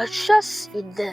А час іде,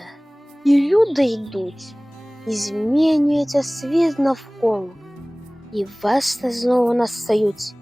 і люди йдуть, і змінюється світ навколо, і весни знову настають,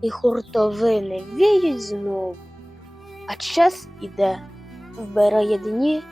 і хуртовини віють знову. А час іде, вбирає дні,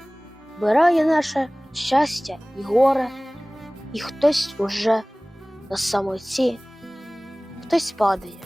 вбирає наше щастя і горе, і хтось уже на самоті, хтось падає,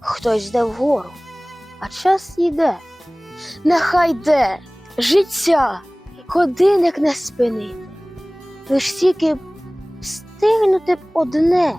хтось йде вгору, а час йде. Нехай йде життя, годинник не спинити, лиш тільки встигнути б одне,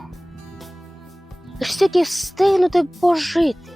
лиш тільки встигнути б пожити,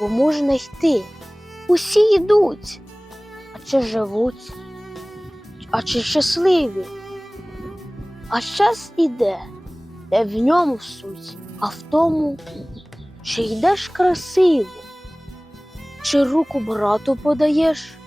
бо можна йти, усі йдуть, а чи живуть, а чи щасливі, а час іде, де в ньому суть, а в тому, чи йдеш красиво. Чи руку брату подаєш,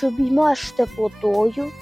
чи обіймаєш теплотою,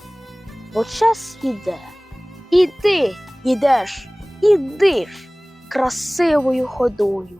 бо час іде, і ти ідеш, ідиш красивою ходою.